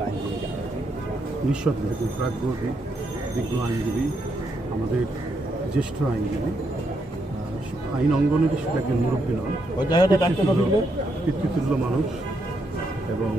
আইনজীবী যারা রয়েছেন নিঃসন্দেহে দুর্ভাগ্য বিজ্ঞ আইনজীবী আমাদের জ্যেষ্ঠ আইনজীবী আইন অঙ্গনের শুধু একজন মুরব্বী নন পিতৃতুল্য পিতৃতুল্য মানুষ এবং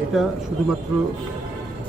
এটা শুধুমাত্র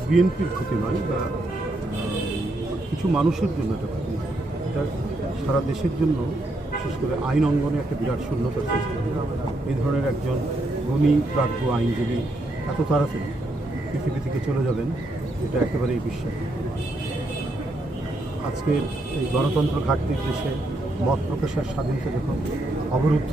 বিএনপির ক্ষতি নয় বা কিছু মানুষের জন্য এটা ক্ষতি নয়। এটা সারা দেশের জন্য বিশেষ করে আইন অঙ্গনে একটা বিরাট শূন্যতার সৃষ্টি এই ধরনের একজন গুণী প্রাজ্ঞ আইনজীবী এত তাড়াতাড়ি পৃথিবী থেকে চলে যাবেন, এটা একেবারেই বিশ্বাস। আজকের এই গণতন্ত্র ঘাটতির দেশে মত প্রকাশের স্বাধীনতা যখন অবরুদ্ধ,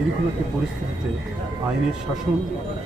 এরকম একটি পরিস্থিতিতে আইনের শাসন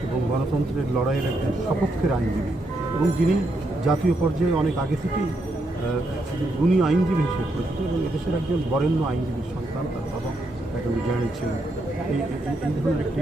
এবং গণতন্ত্রের লড়াইয়ের একজন সপক্ষের আইনজীবী এবং যিনি জাতীয় পর্যায়ে অনেক আগে থেকেই গুণী আইনজীবী হিসেবে পরিচিত এবং এদেশের একজন বরেণ্য আইনজীবীর সন্তান, তার বাবা একজন জ্ঞানী ছিলেন। এই ধরনের একটি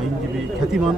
আইনজীবী খ্যাতিমান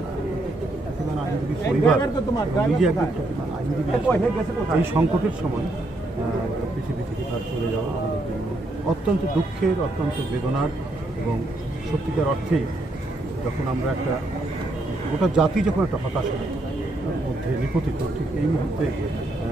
খ্যাতিমান আইনজীবী পরিবার, নিজে একজন আইনজীবী এই সংকটের সময় পৃথিবী থেকে তার চলে যাওয়া আমাদের জন্য অত্যন্ত দুঃখের, অত্যন্ত বেদনার এবং সত্যিকার অর্থে যখন আমরা একটা, গোটা জাতি যখন একটা হতাশার মধ্যে নিপতিত, ঠিক এই মুহূর্তে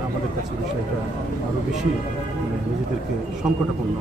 আমাদের কাছে বিষয়টা আরও বেশি নিজেদেরকে সংকটাপন্ন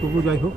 তবু যাই হোক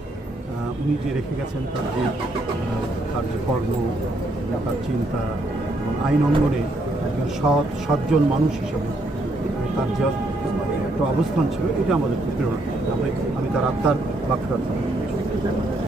উনি যে রেখে গেছেন তার যে তার যে কর্ম, তার চিন্তা এবং আইন অঙ্গনে একজন সৎ, সজ্জন মানুষ হিসেবে তার যে একটা অবস্থান ছিল, এটা আমাদের প্রেরণা। আমরা আমি তার আত্মার বাক্য